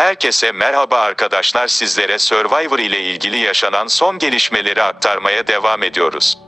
Herkese merhaba arkadaşlar sizlere Survivor ile ilgili yaşanan son gelişmeleri aktarmaya devam ediyoruz.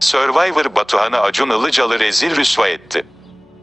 Survivor Batuhan'ı Acun Ilıcalı rezil rüsva etti.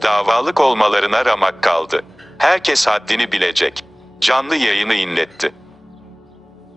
Davalık olmalarına ramak kaldı. Herkes haddini bilecek. Canlı yayını inletti.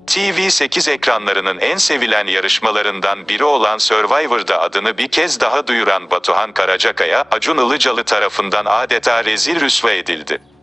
TV8 ekranlarının en sevilen yarışmalarından biri olan Survivor'da adını bir kez daha duyuran Batuhan Karacakaya, Acun Ilıcalı tarafından adeta rezil rüsva edildi.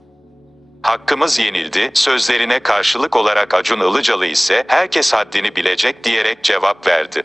Hakkımız yenildi, sözlerine karşılık olarak Acun Ilıcalı ise herkes haddini bilecek diyerek cevap verdi.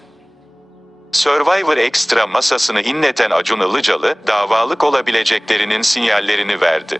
Survivor Extra masasını inleten Acun Ilıcalı, davalık olabileceklerinin sinyallerini verdi.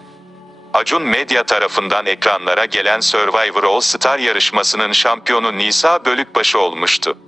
Acun Medya tarafından ekranlara gelen Survivor All Star yarışmasının şampiyonu Nisa Bölükbaşı olmuştu.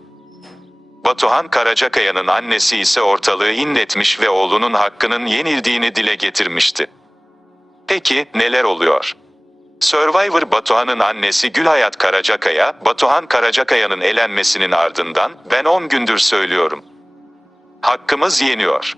Batuhan Karacakaya'nın annesi ise ortalığı inletmiş ve oğlunun hakkının yenildiğini dile getirmişti. Peki neler oluyor? Survivor Batuhan'ın annesi Gülhayat Karacakaya, Batuhan Karacakaya'nın elenmesinin ardından ben 10 gündür söylüyorum. Hakkımız yeniyor.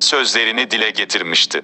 Sözlerini dile getirmişti.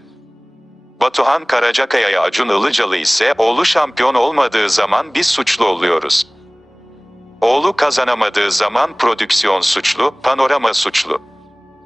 Batuhan Karacakaya'ya Acun Ilıcalı ise oğlu şampiyon olmadığı zaman biz suçlu oluyoruz. Oğlu kazanamadığı zaman prodüksiyon suçlu, panorama suçlu.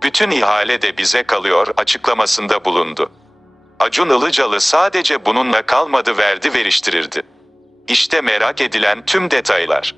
Bütün ihale de bize kalıyor açıklamasında bulundu. Acun Ilıcalı sadece bununla kalmadı verdi veriştirirdi. İşte merak edilen tüm detaylar.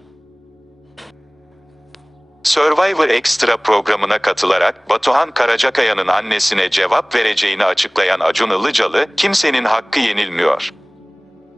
Survivor Extra programına katılarak Batuhan Karacakaya'nın annesine cevap vereceğini açıklayan Acun Ilıcalı, kimsenin hakkı yenilmiyor.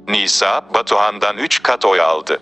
Nisa, Batuhan'dan 3 kat oy aldı.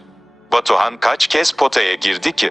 Batuhan kaç kez potaya girdi ki?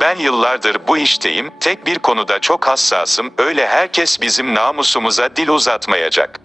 Ben yıllardır bu işteyim, tek bir konuda çok hassasım, öyle herkes bizim namusumuza dil uzatmayacak.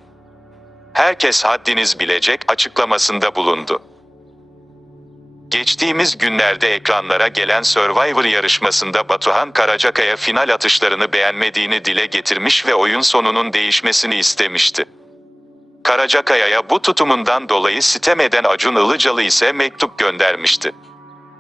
Herkes haddiniz bilecek açıklamasında bulundu. Geçtiğimiz günlerde ekranlara gelen Survivor yarışmasında Batuhan Karacakaya final atışlarını beğenmediğini dile getirmiş ve oyun sonunun değişmesini istemişti. Karacakaya'ya bu tutumundan dolayı sitem eden Acun Ilıcalı ise mektup göndermişti.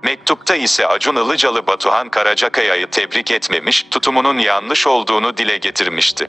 Mektupta ise Acun Ilıcalı Batuhan Karacakaya'yı tebrik etmemiş, tutumunun yanlış olduğunu dile getirmişti.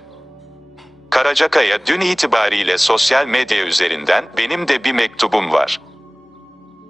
Karacakaya dün itibariyle sosyal medya üzerinden benim de bir mektubum var.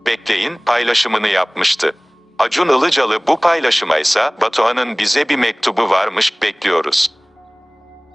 Bekleyin paylaşımını yapmıştı. Acun Ilıcalı bu paylaşıma ise Batuhan'ın bize bir mektubu varmış bekliyoruz.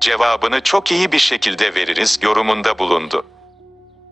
Cevabını çok iyi bir şekilde veririz yorumunda bulundu.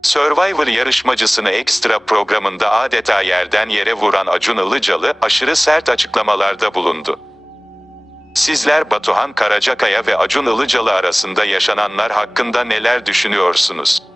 Survivor yarışmacısını ekstra programında adeta yerden yere vuran Acun Ilıcalı aşırı sert açıklamalarda bulundu. Sizler Batuhan Karacakaya ve Acun Ilıcalı arasında yaşananlar hakkında neler düşünüyorsunuz?